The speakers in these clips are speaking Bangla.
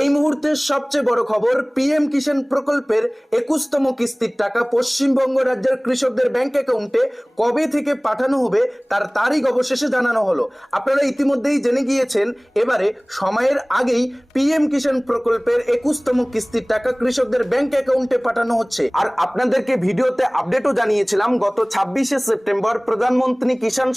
এই মুহূর্তের সবচেয়ে বড় খবর, পিএম কিষাণ প্রকল্পের একুশতম কিস্তির টাকা পশ্চিমবঙ্গ রাজ্যের কৃষকদের ব্যাংক অ্যাকাউন্টে কবে থেকে পাঠানো হবে তার তারিখ অবশেষে জানানো হলো। আপনারা ইতিমধ্যেই জেনে গিয়েছেন, এবারে সময়ের আগেই পিএম কিষাণ প্রকল্পের একুশতম কিস্তির টাকা কৃষকদের ব্যাংক অ্যাকাউন্টে পাঠানো হচ্ছে। আর আপনাদেরকে ভিডিওতে আপডেটও জানিয়েছিলাম, গত ছাব্বিশে সেপ্টেম্বর প্রধানমন্ত্রী কিষাণ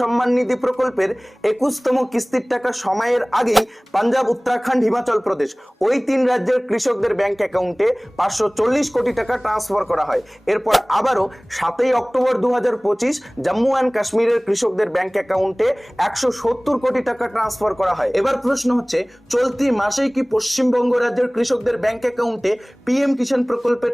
সম্মান নিধি প্রকল্পের একুশতম কিস্তির টাকা সময়ের আগেই পাঞ্জাব, উত্তরাখণ্ড, হিমাচল প্রদেশ ওই তিন রাজ্যের কৃষকদের ব্যাংক অ্যাকাউন্টে পাঁচশো চল্লিশ কোটি টাকা ট্রান্সফার করা হয়। এরপর আবারও সাতই অক্টোবর দু হাজার পঁচিশ জম্মু অ্যান্ড কাশ্মীরের কৃষকদের ব্যাংক অ্যাকাউন্টে একশো সত্তর কোটি টাকা ট্রান্সফার করা হয়। এবার প্রশ্ন হচ্ছে, চলতি মাসেই কি পশ্চিমবঙ্গ রাজ্যের কৃষকদের ব্যাংক অ্যাকাউন্টে পিএম কিষাণ প্রকল্পের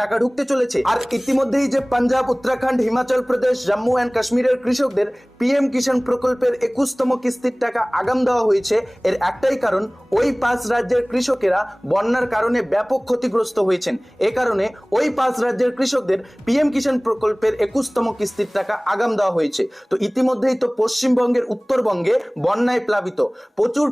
টাকা ঢুকতে চলেছে? আর ইতিমধ্যেই যে পাঞ্জাব, উত্তরাখণ্ড, হিমাচল প্রদেশ, জম্মু অ্যান্ড কাশ্মীরের কৃষকদের পিএম কিষাণ প্রকল্পের একুশতম কিস্তির টাকা আগাম দেওয়া হয়েছে। এর একটাই কারণ, ওই পাঁচ রাজ্যের কৃষকেরা বন্যার কারণে ব্যাপক ক্ষতিগ্রস্ত হয়েছেন। এ কারণে ওই পাঁচ রাজ্যের কৃষকদের পিএম কিষাণ প্রকল্পের একুশতম কিস্তির টাকা আগাম দেওয়া হয়েছে। তো ইতিমধ্যেই তো পশ্চিমবঙ্গের উত্তরবঙ্গে বন্যায় প্লাবিত। প্রচুর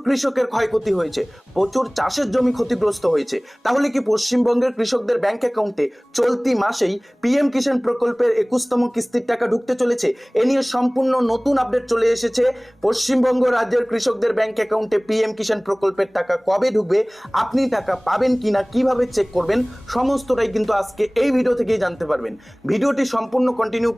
কৃষকের ক্ষয়ক্ষতি হয়েছে। প্রচুর চাষের জমি ক্ষতিগ্রস্ত হয়েছে। তাহলে কি পশ্চিমবঙ্গের কৃষকদের ব্যাংক অ্যাকাউন্টে চলতি মাসেই পিএম কিষাণ প্রকল্পের একুশতম কিস্তির টাকা ঢুকতে চলেছে? এ নিয়ে সম্পূর্ণ নতুন আপডেট চলে এসেছে। পশ্চিমবঙ্গ রাজ্যের কৃষকদের ব্যাংক অ্যাকাউন্টে পিএম কিষাণ প্রকল্পের টাকা কবে ঢুকবে? আপনি টাকা পাবেন কিনা, কীভাবে চেক করবেন, সমস্তটাই কিন্তু আজকে এই ভিডিও থেকেই জানতে পারবেন। ভিডিওটি সম্পূর্ণ কন্টিনিউ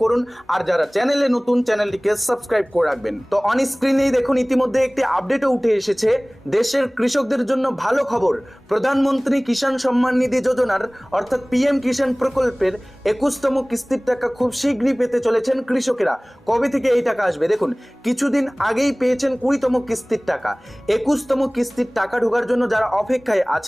করুন, আর যারা চ্যানেলে নতুন চ্যানেলটিকে সাবস্ক্রাইব করে রাখবেন। তো অন স্ক্রিনেই দেখুন, ইতিমধ্যে একটি আপডেটও উঠে এসেছে। দেশের কৃষকদের জন্য ভালো খবর। প্রধানমন্ত্রী কিষাণ সম্মান নিধি যোজনার, অর্থাৎ পিএম কিষাণ প্রকল্পের একুশতম কিস্তির টাকা খুব শীঘ্রই পেতে চলেছেন কৃষকেরা। কবে থেকে এই টাকা আসবে? দেখুন, কিছুদিন আগেই পেয়েছেন কুড়িতম কিস্তির টাকা। একুশতম কিস্তির টাকা ঢোকার জন্য যারা অপেক্ষায় আছেন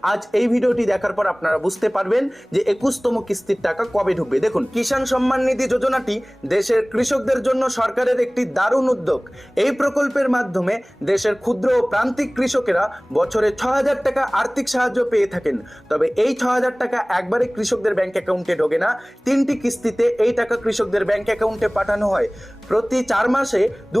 আজ এই ভিডিওটি দেখার পর আপনারা বুঝতে পারবেন যে একুশতম কিস্তির টাকা কবে ঢুকবে। দেখুন, কিষাণ সম্মান নিধি যোজনাটি দেশের কৃষকদের জন্য সরকারের একটি দারুণ উদ্যোগ। এই প্রকল্পের মাধ্যমে দেশের ক্ষুদ্র ও প্রান্তিক কৃষকেরা বছরে ছ হাজার টাকা আর্থিক সাহায্য পেয়ে থাকেন। তবে এই ছ হাজার টাকা একবারে কৃষকদের ব্যাংক অ্যাকাউন্টে ঢোকে না। তিনটি কিস্তিতে এই টাকা কৃষকদের ব্যাংক অ্যাকাউন্টে পাঠানো হয়। প্রতি চার মাসে দু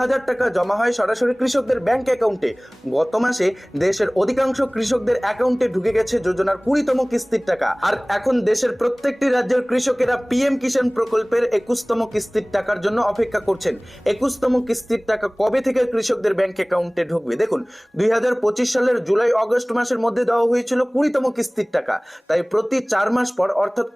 হাজার টাকা জমা হয় সরাসরি কৃষকদের ব্যাংক অ্যাকাউন্টে। গত মাসে দেশের অধিকাংশ কৃষকদের অ্যাকাউন্টে ঢুকে গেছে যোজনার কুড়িতম কিস্তির টাকা। আর এখন দেশের প্রত্যেকটি রাজ্যের কৃষকেরা পিএম কিষাণ প্রকল্পের একুশতম কিস্তির টাকার জন্য অপেক্ষা করছেন। একুশতম কিস্তির টাকা কবে থেকে কৃষকদের ব্যাংক অ্যাকাউন্টে ঢুকবে? দেখুন, দুই হাজার পঁচিশ সালের জুলাই, অগস্ট মাসের মধ্যে দেওয়া হয়েছিল কুড়িতম কিস্তির টাকা। তাই প্রতি চার মাস পর, অর্থাৎ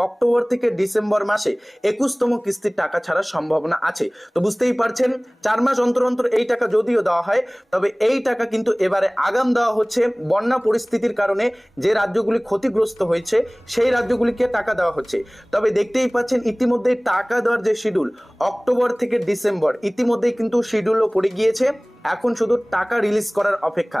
অক্টোবর থেকে ডিসেম্বর মাসে একুশতম কিস্তির টাকা ছাড়ার সম্ভাবনা আছে। তো বুঝতেই পারছেন, চার মাস অন্তর অন্তর এই টাকা যদিও দেওয়া হয়, তবে এই টাকা কিন্তু এবারে আগাম দেওয়া হচ্ছে। বন্যা পরিস্থিতির কারণে যে রাজ্যগুলি ক্ষতিগ্রস্ত হয়েছে, সেই রাজ্যগুলিকে টাকা দেওয়া হচ্ছে। তবে দেখতেই পাচ্ছেন, ইতিমধ্যেই টাকা দেওয়ার যে শিডিউল, অক্টোবর থেকে ডিসেম্বর, ইতিমধ্যেই কিন্তু শিডিউলও পড়ে গিয়েছে। এখন শুধু টাকা রিলিজ করার অপেক্ষা।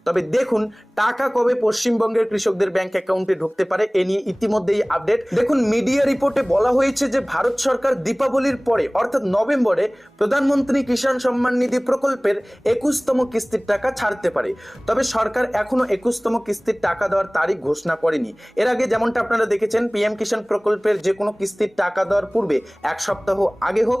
তবে দেখুন, টাকা কবে পশ্চিমবঙ্গের কৃষকদের ব্যাংক অ্যাকাউন্টে ঢুকতে পারে, এ নিয়ে ইতিমধ্যেই আপডেট দেখুন মিডিয়া রিপোর্টে বলা হয়েছে যে, ভারত সরকার দীপাবলির পরে, অর্থাৎ নভেম্বরে, প্রধানমন্ত্রী কিষাণ সম্মান নিধি প্রকল্পের একুশতম কিস্তির টাকা ছাড়তে পারে। তবে সরকার এখনও একুশতম কিস্তির টাকা দেওয়ার তারিখ ঘোষণা করেনি। এর আগে যেমনটা আপনারা দেখেছেন পিএম কিষাণ প্রকল্পের যে কোনো কিস্তির টাকা দেওয়ার পূর্বে, এক সপ্তাহ আগে হোক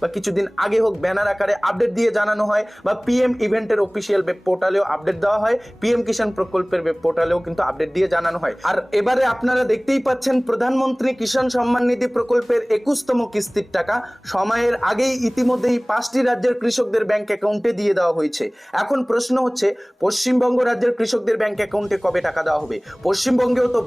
বা কিছুদিন আগে হোক, ব্যানার আকারে আপডেট দিয়ে জানানো হয় বা পিএম ইভেন্টের অফিসিয়াল ওয়েব পোর্টালেও আপডেট দেওয়া হয়। পিএম কিষাণ প্রকল্পের ওয়েব পোর্টালেও কিন্তু আপডেট দিয়ে জানানো হয়। আর এবারে আপনারা দেখতেই পাচ্ছেন প্রধানমন্ত্রী কিষাণ সম্মান নিধি প্রকল্পের একুশতম কিস্তির টাকা। সময়ের আগেই ইতিমধ্যেই পাঁচটি রাজ্যের কৃষকদের ব্যাংক অ্যাকাউন্টে দিয়ে দেওয়া হয়েছে। এখন প্রশ্ন হচ্ছে, পশ্চিমবঙ্গ রাজ্যের কৃষকদের ব্যাংক অ্যাকাউন্টে কবে টাকা দেওয়া হবে? পশ্চিমবঙ্গেও তো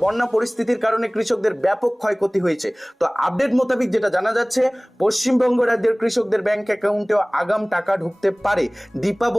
বন্যা পরিস্থিতির কারণে কৃষকদের ব্যাপক ক্ষয়ক্ষতি হয়েছে। তো আপডেট মোতাবেক যেটা জানা যাচ্ছে, পশ্চিমবঙ্গ রাজ্যের কৃষকদের ব্যাংক অ্যাকাউন্টেও আগাম টাকা ঢুকতে পারে।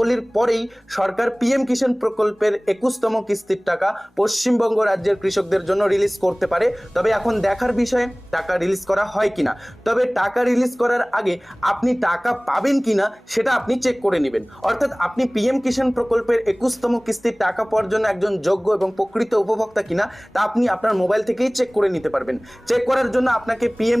দীপাবলির পরেই সরকার পিএম কিষাণ প্রকল্পের একুশতম কিস্তির টাকা পশ্চিমবঙ্গ রাজ্যের কৃষকদের জন্য রিলিজ করতে পারে। তবে এখন দেখার বিষয়ে, টাকা রিলিজ করা হয় কিনা? তবে টাকা রিলিজ করার আগে আপনি টাকা পাবেন কিনা সেটা আপনি চেক করে নেবেন। অর্থাৎ আপনি পিএম কিষাণ প্রকল্পের একুশতম কিস্তির টাকা পাওয়ার জন্য একজন যোগ্য এবং প্রকৃত উপভোক্তা কিনা, তা আপনি আপনার মোবাইল থেকেই চেক করে নিতে পারবেন। চেক করার জন্য আপনাকে পিএম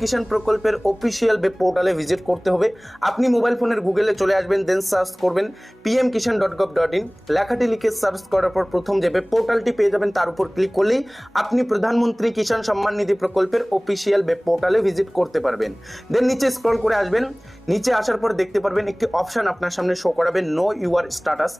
কিষাণ প্রকল্পের অফিসিয়াল ওয়েব পোর্টালে ভিজিট করতে হবে। আপনি মোবাইল ফোনের গুগলে চলে আসবেন দেন সার্চ করবেন PM Kisan dot gov dot in লেখাটি লিখে সার্চ করার পর প্রথম যাবে পোর্টালটি পেয়ে যাবেন, তার উপর ক্লিক করলেই আপনি প্রধানমন্ত্রী কিষাণ সম্মান নিধি প্রকল্পের অফিসিয়াল ওয়েব পোর্টালে ভিজিট করতে পারবেন। দেন নিচে স্ক্রল করে আসবেন নিচে আসার পর দেখতে পারবেন একটি অপশন আপনার সামনে শো করাবে নো ইউর স্ট্যাটাস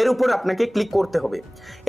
এর উপর আপনাকে ক্লিক করতে হবে।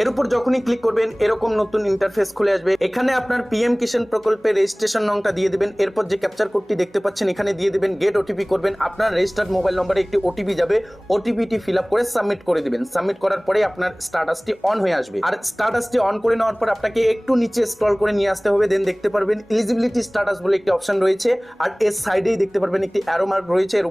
এর উপর যখনই ক্লিক করবেন, এরকম নতুন ইন্টারফেস খুলে আসবে। এখানে আপনার পিএম কিষাণ প্রকল্পের রেজিস্ট্রেশন নংটা দিয়ে দিবেন। এরপর যে ক্যাপচার কোডটি দেখতে পাচ্ছেন, এখানে দিয়ে দিবেন গেট ওটিপি করবেন। আপনার রেজিস্টার্ড মোবাইল নম্বরে একটি ওটিপি যাবে। ওটিপিটি ফিল আপ করে সাবমিট করে দিবেন। সাবমিট করার পরে আপনার স্ট্যাটাসটি অন হয়ে আসবে। আর স্ট্যাটাসটি অন করে নেওয়ার পর আপনাকে একটু নিচে স্ক্রল করে নিয়ে আসতে হবে। দেন দেখতে পারবেন এলিজিবিলিটি স্ট্যাটাস বলে একটি অপশন রয়েছে। আর এর সাইডেই দেখতে পারবেন একটি অ্যারো মার্ক রয়েছে। এর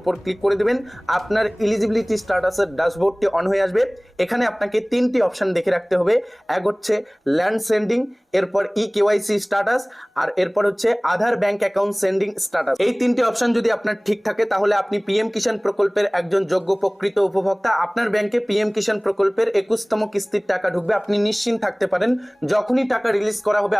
উপর ক্লিক করে দেবেন। আপনার এলিজিবিলিটি স্ট্যাটাসের ড্যাশবোর্ডটি অন হয়ে আসবে। এখানে আপনাকে তিনটি অপশন দেখে রাখতে হবে। এক হচ্ছে ল্যান্ড সেন্ডিং এরপর ই কেওয়াইসি স্ট্যাটাস আর এরপর হচ্ছে Aadhaar bank account sending status এই তিনটি অপশন যদি আপনার ঠিক থাকে, তাহলে আপনি পিএম কিষাণ প্রকল্পের একজন যোগ্য প্রকৃত উপভোক্তা। আপনার ব্যাংকে পিএম কিষাণ প্রকল্পের একুশতম কিস্তির টাকা ঢুকবে। আপনি নিশ্চিন্ত থাকতে পারেন, যখনই টাকা রিলিজ করা হবে,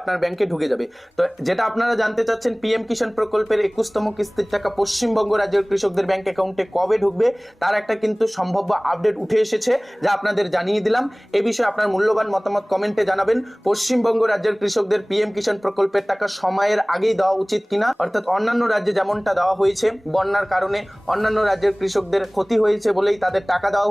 আপনার ব্যাংকে ঢুকে যাবে। তো যেটা আপনারা জানতে চাচ্ছেন পিএম কিষাণ প্রকল্পের একুশতম কিস্তির টাকা পশ্চিমবঙ্গ রাজ্যের কৃষকদের ব্যাংক অ্যাকাউন্টে কবে ঢুকবে, তার একটা কিন্তু সম্ভাব্য আপডেট উঠে এসেছে, যা আপনাদের জানিয়ে দিলাম। এ বিষয়ে আপনার মূল্যবান মতামত কমেন্টে জানাবেন। পশ্চিমবঙ্গ রাজ্যের কৃষকদের পিএম কিষাণ প্রকল্পের টাকা সময়ের আগেই দেওয়া উচিত কিনা, অর্থাৎ অন্যান্য রাজ্যে যেমনটা দেওয়া হয়েছে, বন্যার কারণে অন্যান্য রাজ্যের কৃষকদের ক্ষতি হয়েছে বলেই তাদের টাকা দেওয়া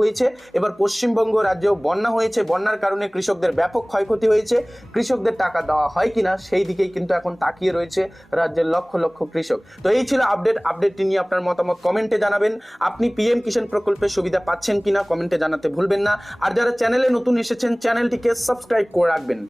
হয়েছে। এবার পশ্চিমবঙ্গ রাজ্যেও বন্যা হয়েছে, বন্যার কারণে কৃষকদের ব্যাপক ক্ষয়ক্ষতি হয়েছে। কৃষকদের টাকা দেওয়া হয় কিনা, সেই দিকেই কিন্তু এখন তাকিয়ে রয়েছে রাজ্যের লক্ষ লক্ষ কৃষক। তো এই ছিল আপডেট আপডেটটি নিয়ে আপনার মতামত কমেন্টে জানাবেন, আপনি পিএম কিষাণ প্রকল্পের সুবিধা পাচ্ছেন কিনা কমেন্টে জানাতে ভুলবেন না। আর যারা চ্যানেলে নতুন এসেছেন চ্যানেলটিকে সাবস্ক্রাইব করে রাখবেন।